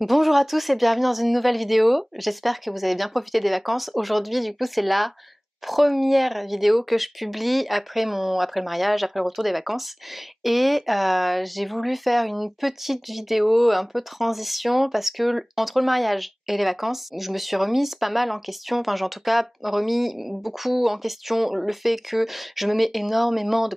Bonjour à tous et bienvenue dans une nouvelle vidéo. J'espère que vous avez bien profité des vacances. Aujourd'hui, du coup, c'est la première vidéo que je publie après mon après le mariage, après le retour des vacances. Et euh, j'ai voulu faire une petite vidéo un peu transition parce que entre le mariage et les vacances, je me suis remise pas mal en question, enfin j'ai en tout cas remis beaucoup en question le fait que je me mets énormément de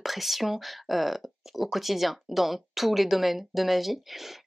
pression euh, au quotidien, dans tous les domaines de ma vie.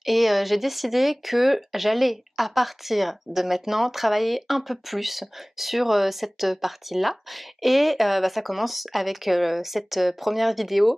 Et euh, j'ai décidé que j'allais, à partir de maintenant, travailler un peu plus sur euh, cette partie-là. Et euh, bah, ça commence avec cette première vidéo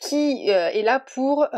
qui est là pour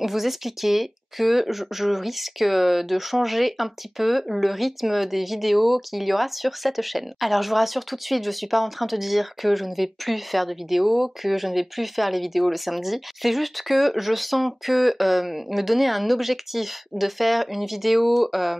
vous expliquer que je, risque euh, de changer un petit peu le rythme des vidéos qu'il y aura sur cette chaîne. Alors je vous rassure tout de suite, je suis pas en train de dire que je ne vais plus faire de vidéos, que je ne vais plus faire les vidéos le samedi. C'est juste que je sens que euh, me donner un objectif de faire une vidéo euh,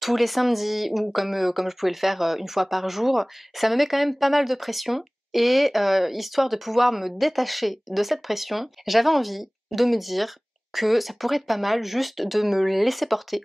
tous les samedis ou comme, comme je pouvais le faire une fois par jour, ça me met quand même pas mal de pression et histoire de pouvoir me détacher de cette pression, j'avais envie de me dire que ça pourrait être pas mal juste de me laisser porter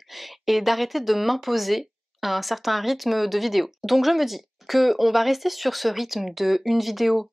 et d'arrêter de m'imposer un certain rythme de vidéo. Donc je me dis que on va rester sur ce rythme de une vidéo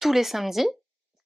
tous les samedis,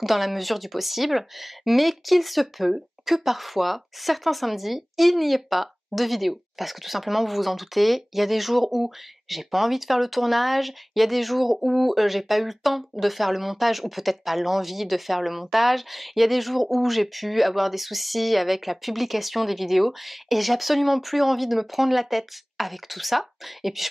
dans la mesure du possible, mais qu'il se peut que parfois, certains samedis, il n'y ait pas de vidéo. Parce que tout simplement, vous vous en doutez, il y a des jours où j'ai pas envie de faire le tournage, il y a des jours où euh, j'ai pas eu le temps de faire le montage, ou peut-être pas l'envie de faire le montage, il y a des jours où j'ai pu avoir des soucis avec la publication des vidéos, et j'ai absolument plus envie de me prendre la tête avec tout ça. Et puis je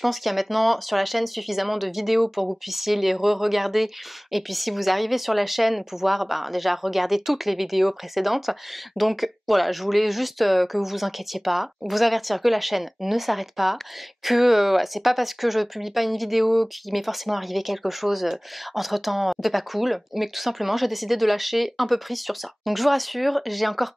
pense qu'il y a maintenant sur la chaîne suffisamment de vidéos pour que vous puissiez les re-regarder, et puis si vous arrivez sur la chaîne, pouvoir ben, déjà regarder toutes les vidéos précédentes. Donc voilà, je voulais juste euh, que vous vous inquiétiez pas, vous avertir que la chaîne ne s'arrête pas, que euh, c'est pas parce que je publie pas une vidéo qu'il m'est forcément arrivé quelque chose euh, entre temps de pas cool, mais que tout simplement j'ai décidé de lâcher un peu prise sur ça. Donc je vous rassure, j'ai encore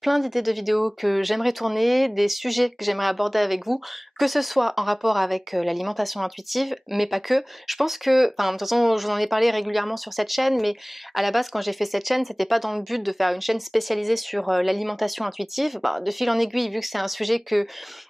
plein d'idées de vidéos que j'aimerais tourner, des sujets que j'aimerais aborder avec vous, que ce soit en rapport avec euh, l'alimentation intuitive, mais pas que. Je pense que, enfin de toute façon je vous en ai parlé régulièrement sur cette chaîne, mais à la base quand j'ai fait cette chaîne, c'était pas dans le but de faire une chaîne spécialisée sur l'alimentation intuitive. Bah, de fil en aiguille, vu que c'est un sujet que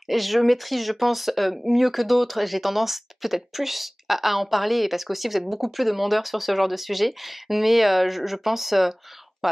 je maîtrise, je pense, euh, mieux que d'autres. J'ai tendance peut-être plus à, en parler, parce qu'aussi vous êtes beaucoup plus demandeurs sur ce genre de sujet. Mais euh, je, pense euh,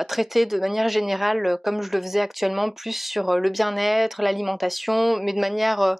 traiter de manière générale, comme je le faisais actuellement, plus sur le bien-être, l'alimentation, mais de manière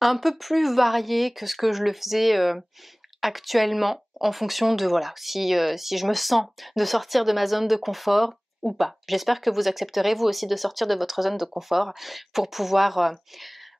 un peu plus variée que ce que je le faisais actuellement, en fonction de, voilà, si, si je me sens de sortir de ma zone de confort, ou pas. J'espère que vous accepterez vous aussi de sortir de votre zone de confort pour pouvoir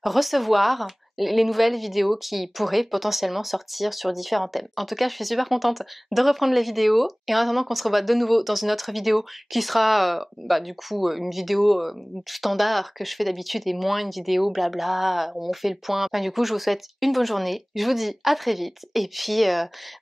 recevoir les nouvelles vidéos qui pourraient potentiellement sortir sur différents thèmes. En tout cas, je suis super contente de reprendre les vidéos et en attendant qu'on se revoit de nouveau dans une autre vidéo qui sera euh, bah, du coup euh, une vidéo euh, standard que je fais d'habitude et moins une vidéo blabla, où on fait le point. du coup, je vous souhaite une bonne journée, je vous dis à très vite et puis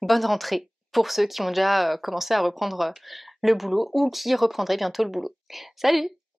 bonne rentrée pour ceux qui ont déjà commencé à reprendre le boulot ou qui reprendraient bientôt le boulot. Salut